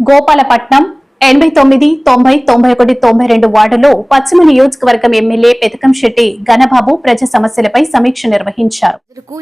గోపాలపట్నం ఎనభై తొమ్మిది తొంభై తొంభై ఒకటి తొంభై రెండు వార్డులో పశ్చిమ నియోజకవర్గం ఎమ్మెల్యే పెతకం శెట్టి ఘనబాబు ప్రజా సమస్యలపై సమీక్ష నిర్వహించారు.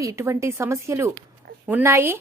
ఇటువంటి సమస్యలు ఉన్నాయి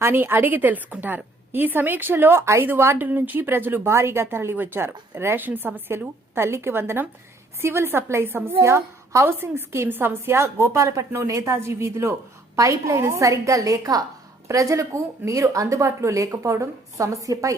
అని అడిగి తెలుసుకున్నారు ఈ సమీక్షలో ఐదు వార్డుల నుంచి ప్రజలు భారీగా తరలి వచ్చారు రేషన్ సమస్యలు తల్లికి వందనం సివిల్ సప్లై సమస్య హౌసింగ్ స్కీమ్ సమస్య గోపాలపట్నం నేతాజీ వీధిలో పైప్ లైన్ సరిగ్గా లేక ప్రజలకు నీరు అందుబాటులో లేకపోవడం సమస్యపై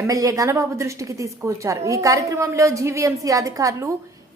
ఎమ్మెల్యే గణబాబు దృష్టికి తీసుకువచ్చారు. ఈ కార్యక్రమంలో జీవీఎంసీ అధికారులు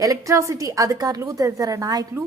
ఎలక్ట్రాసిటీ అధికారులు తదితర నాయకులు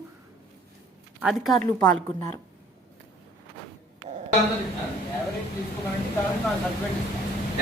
అధికారులు పాల్గొన్నారు.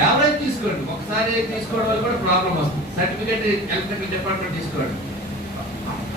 యావరేజ్ తీసుకోండి. ఒకసారి తీసుకోవడం వల్ల కూడా ప్రాబ్లం వస్తుంది. సర్టిఫికేట్ ఎలక్ట్రికల్ డిపార్ట్మెంట్ తీసుకోండి.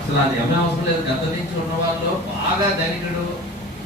అసలు అది ఏమైనా అవసరం లేదు. గత నుంచి ఉన్న వాళ్ళు బాగా ధనికుడు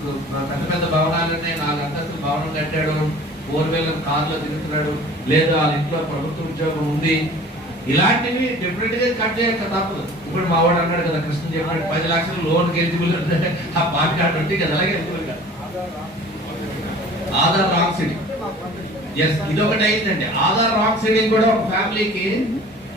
పెద్ద పెద్ద భవనాలు ఉన్నాయి నాలుగు అంతస్తుల భవనం కట్టాడు ఫోర్ వీలర్ కార్లో తిరుగుతున్నాడు లేదు వాళ్ళ ఇంట్లో ప్రభుత్వ ఉద్యోగం ఉంది. ఇలాంటివి డెఫినెట్గా కట్ చేయక తప్పదు. ఇప్పుడు మా వాడు అన్నాడు కదా కృష్ణ చెప్పాడు పది లక్షలు లోన్ ఎలిజిబుల్ అంటే ఆ పాన్ కార్డు ఉంటే కదా అలాగే ఆధార్ రాంగ్ సిటీ ఎస్ ఇది ఒకటి అయిందండి. ఆధార్ రాంగ్ సీడింగ్ కూడా ఒక ఫ్యామిలీకి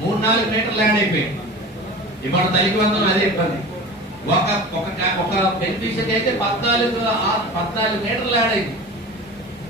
మూడు నాలుగు మీటర్ ల్యాండ్ అయిపోయింది. ఇప్పుడు తల్లికి వందలు అదే ఇబ్బంది. ఒక ఒక ఒక ఒక అయితే పద్నాలుగు పద్నాలుగు మీటర్లు ఆడైంది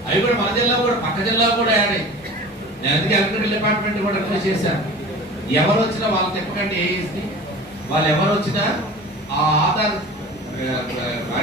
అవి కూడా మన జిల్లా కూడా పక్క జిల్లా కూడా యాడ్ నేను అందుకే అగ్రికల్చర్ డిపార్ట్మెంట్ కూడా రిక్వెస్ట్ చేశాను. ఎవరు వచ్చినా వాళ్ళు తిప్పకండి ఏఎస్ని వాళ్ళు ఎవరు వచ్చినా ఆ ఆధార్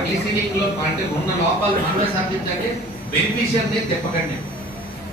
రీసీడింగ్లో అంటే ఉన్న లోపాలు మనమే సాధించండి. బెనిఫిషియర్ని తిప్పకండి.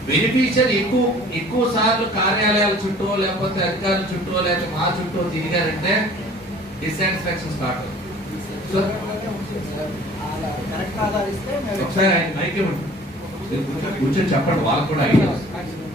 బెనిఫిషియర్ ఎక్కువ ఎక్కువ సార్లు కార్యాలయాల చుట్టూ లేకపోతే అధికారుల చుట్టూ లేకపోతే మా చుట్టూ తిరిగారంటే డిస్సాటిస్ఫాక్షన్ స్టార్ట్ సో ఒకసారి ఆయన మైక్ కూర్చొని చెప్పండి వాళ్ళకు కూడా ఐడియా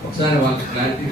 ఒకసారి వాళ్ళకి క్లారిటీ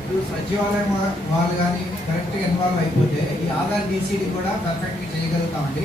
ఇప్పుడు సచివాలయం వాళ్ళు కానీ కరెక్ట్గా ఇన్వాల్వ్ అయిపోతే ఈ ఆధార్ డీసీడీ కూడా పర్ఫెక్ట్గా చేయగలుగుతామండి.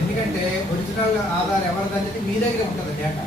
ఎందుకంటే ఒరిజినల్ ఆధార్ ఎవరిదనేది మీ దగ్గర ఉంటుంది డేటా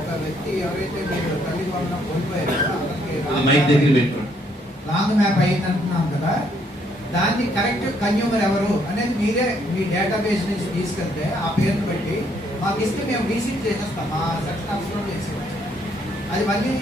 ఒక వ్యక్తి ఎవరైతే మీరు తల్లి కోల్పోయారో లాంగ్ మ్యాప్ అయింది అంటున్నాం కదా దాన్ని కరెక్ట్ కన్యూమర్ ఎవరు అనేది మీరే మీ డేటాబేస్ నుంచి తీసుకెళ్తే ఆ పేరుని బట్టి మాకు ఇస్తే మేము రీసీట్ చేసేస్తాం. మా సెక్షన్ అప్లోడ్ అది మళ్ళీ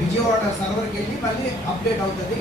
విజయవాడ సర్వర్కి వెళ్ళి మళ్ళీ అప్డేట్ అవుతుంది.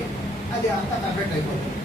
అది అంతా పర్ఫెక్ట్ అయిపోతుంది.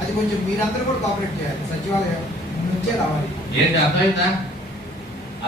అది కొంచెం మీరందరూ కూడా కోఆపరేట్ చేయాలి. సచివాలయం నుంచే రావాలి. ఏంటి అర్థమైందా?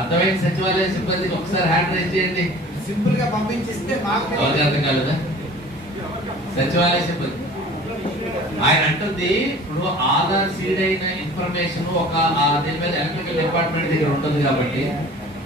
అర్థమైన సచివాలయ సిబ్బందికి ఒకసారి హ్యాండ్ రైజ్ చేయండి. సింపుల్గా పంపించిస్తే మాకు అర్థం కాలేదా? సచివాలయ సిబ్బంది. ఆయన అంటుంది ఇప్పుడు ఆధార్ సీడ్ అయిన ఇన్ఫర్మేషన్ ఒక దీని మీద ఎలక్ట్రికల్ డిపార్ట్మెంట్ దగ్గర ఉంటుంది కాబట్టి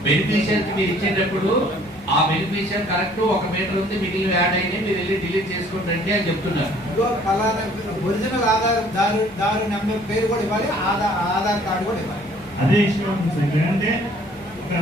బెనిఫిషియర్ మీరు ఇచ్చేటప్పుడు ఆ బెనిఫిషియర్ కరెక్ట్ ఒక మీటర్ ఉంది మిగిలిన యాడ్ అయినాయి మీరు వెళ్ళి డిలీట్ చేసుకుని రండి అని చెప్తున్నారు. ఒరిజినల్ ఆధార్ దారు దారు నెంబర్ పేరు కూడా ఇవ్వాలి ఆధార్ ఆధార్ కార్డు కూడా ఇవ్వాలి. అదే ఇష్యూ ఉంటుంది సార్. అంటే ఒక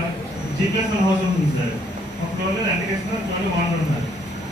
జీ ప్లస్ వన్ హౌస్ ఉంటుంది సార్. ఒక ఫ్లోర్లో రెండు కేసులు ఫ్లోర్ వానర్ ఉన్నారు.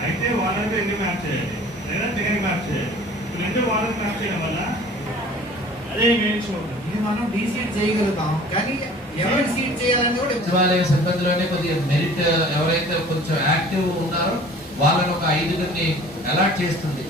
అయితే వానర్ రెండు మ్యాప్ చేయాలి? లేదా జగన్ మ్యాప్ చేయాలి? రెండు చేయడం వల్ల అదే ఇది మనం డీసీట్ చేయగలుగుతాం. కానీ ఎవరు సీట్ చేయాలని కూడా సచివాలయ సిబ్బందిలోనే కొద్దిగా మెరిట్ ఎవరైతే కొంచెం యాక్టివ్ ఉన్నారో వాళ్ళని ఒక ఐదుగురిని అలాట్ చేస్తుంది.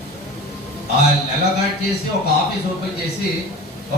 ఆ అలాట్ చేసి ఒక ఆఫీస్ ఓపెన్ చేసి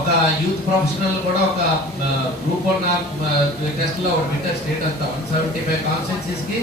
ఒక యూత్ ప్రొఫెషనల్ కూడా ఒక గ్రూప్ వన్ టెస్ట్లో ఒక పెట్టారు స్టేటస్ వన్ సెవెంటీ ఫైవ్ కాన్స్టిట్యూన్సీస్కి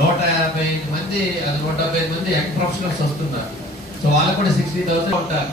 నూట యాభై ఐదు మంది అది నూట డెబ్బై ఐదు మంది యంగ్ ప్రొఫెషనల్స్ వస్తున్నారు. సో వాళ్ళకు కూడా సిక్స్టీ థౌసండ్ ఉంటారు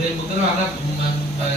రేపు ముగ్గురు అలా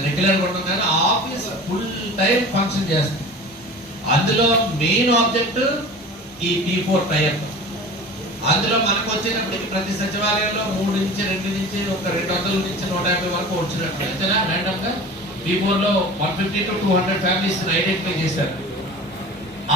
రెగ్యులర్ ఉంటాం కానీ ఆఫీస్ ఫుల్ టైం ఫంక్షన్ చేస్తుంది అందులో మెయిన్ ఆబ్జెక్ట్ ఈ పీ ఫోర్ టైప్ అందులో మనకు వచ్చినప్పటికి ప్రతి సచివాలయంలో మూడు నుంచి రెండు నుంచి ఒక రెండు వందల నుంచి నూట యాభై వరకు వచ్చినట్టు. అంతేనా? ర్యాండమ్గా P four one fifty to two hundred families identify చేశారు.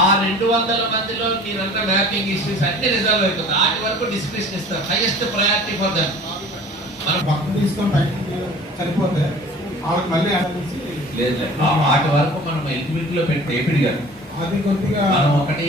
ఆ రెండు వందల మందిలో మీరంతా మ్యాపింగ్ ఇష్యూస్ అన్ని రిజాల్వ్ అవుతుంది. వాటి వరకు డిస్క్రిప్షన్ ఇస్తారు. హైయెస్ట్ ప్రయారిటీ ఫర్ దమ్ మనం పక్కన తీసుకొని బయటికి సరిపోతే వాళ్ళకి మళ్ళీ అనేసి లేదు వాటి వరకు మనం ఎలిజిబిలిటీ లో పెట్టి ఏపిడి గారు. అది కొద్దిగా మనం ఒకటి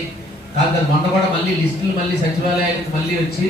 కాదు మొన్న కూడా మళ్ళీ లిస్టులు మళ్ళీ సచివాలయానికి మళ్ళీ వచ్చి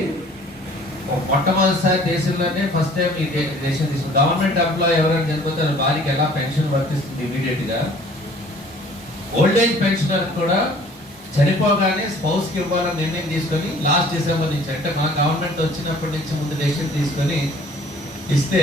మొట్టమొదటిసారి దేశంలోనే ఫస్ట్ టైం ఈ దేశం తీసుకుంది. గవర్నమెంట్ ఎంప్లాయ్ ఎవరైనా చనిపోతే వారికి ఎలా పెన్షన్ వర్తిస్తుంది ఇమీడియట్గా? ఓల్డ్ ఏజ్ పెన్షనర్ కూడా చనిపోగానే స్పౌస్కి ఇవ్వాలని నిర్ణయం తీసుకొని లాస్ట్ డిసెంబర్ నుంచి అంటే మా గవర్నమెంట్ వచ్చినప్పటి నుంచి ముందు డెసిషన్ తీసుకొని ఇస్తే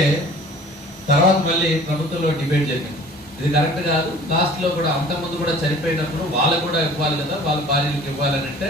తర్వాత మళ్ళీ ప్రభుత్వంలో డిబేట్ జరిగింది ఇది కరెక్ట్ కాదు. లాస్ట్లో కూడా అంత కూడా చనిపోయినప్పుడు వాళ్ళకు కూడా ఇవ్వాలి కదా వాళ్ళ భార్యలకు ఇవ్వాలని అంటే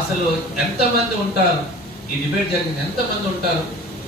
అసలు ఎంతమంది ఉంటారు? ఈ డిబేట్ జరిగింది. ఎంతమంది ఉంటారు?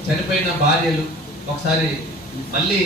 చనిపోయిన భార్యలు ఒకసారి మళ్ళీ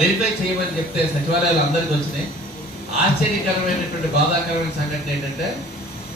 వెరిఫై చేయమని చెప్తే సచివాలయాలు అందరికి వచ్చినాయి. ఆశ్చర్యకరమైనటువంటి బాధాకరమైన సంఘటన ఏంటంటే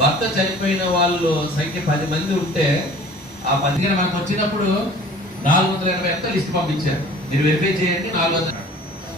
భర్త చనిపోయిన వాళ్ళు సంఖ్య పది మంది ఉంటే ఆ పదిహేను మనకు వచ్చినప్పుడు నాలుగు వందల ఎనభై ఎంత లిస్ట్ పంపించారు. మీరు వెరిఫై చేయండి నాలుగు వందల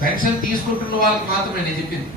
పెన్షన్ తీసుకుంటున్న వాళ్ళకి మాత్రమే నేను చెప్పింది.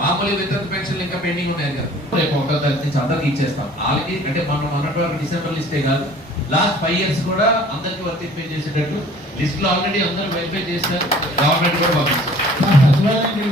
మామూలు వితంతు పెన్షన్లు ఇంకా పెండింగ్ ఉన్నాయి కదా. రేపు ఒకటో తారీఖు నుంచి అందరికి ఇచ్చేస్తాం. వాళ్ళకి అంటే మనం మొన్నటి వరకు డిసెంబర్ లిస్టే కాదు. లాస్ట్ ఫైవ్ ఇయర్స్ కూడా అందరికి వర్తింపే చేసేటట్టు లిస్ట్లో ఆల్రెడీ అందరూ వెరిఫై చేస్తారు. గవర్నమెంట్ కూడా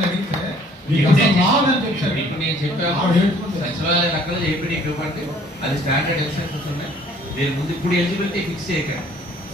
అడిగితే మీకు నేను చెప్పాను. సచివాలయం ఏపీడీ ఇవ్వండి అది స్టాండర్డ్ ఎక్సెప్షన్స్ ఉన్నాయి. దీని ముందు ఇప్పుడు ఎలిజిబిలిటీ ఫిక్స్ చేయకండి.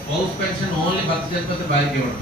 స్పౌస్ పెన్షన్ ఓన్లీ భర్త చనిపోతే భార్యకి ఇవ్వడం.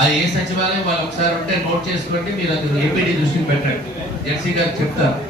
అది ఏ సచివాలయం వాళ్ళు ఒకసారి ఉంటే నోట్ చేసుకోండి మీరు అది ఏపీడీ దృష్టిని పెట్టండి. జెర్సీ గారు చెప్తారు.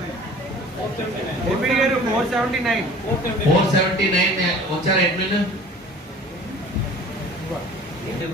Four seventy nine. Four seventy nine వచ్చారు అడ్మిన్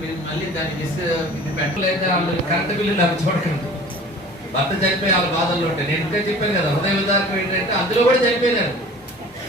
మీరు మళ్ళీ దాన్ని మిస్ ఇది పెట్టలేదు? వాళ్ళు కరెంట్ బిల్లు నాకు చూడకండి భర్త చనిపోయి వాళ్ళ బాధల్లో ఉంటాయి నేను ఇంకా చెప్పాను కదా హృదయ విదారకం ఏంటంటే అందులో కూడా చనిపోయినారు.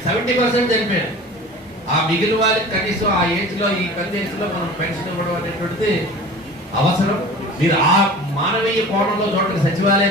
సెవెంటీ పర్సెంట్ చనిపోయారు. ఆ మిగిలిన వాళ్ళకి కనీసం ఆ ఏజ్లో ఈ పెద్ద ఏజ్లో మనం పెన్షన్ ఇవ్వడం అనేటువంటిది అవసరం. మీరు ఆ మానవీయ కోణంలో చూడండి సచివాలయ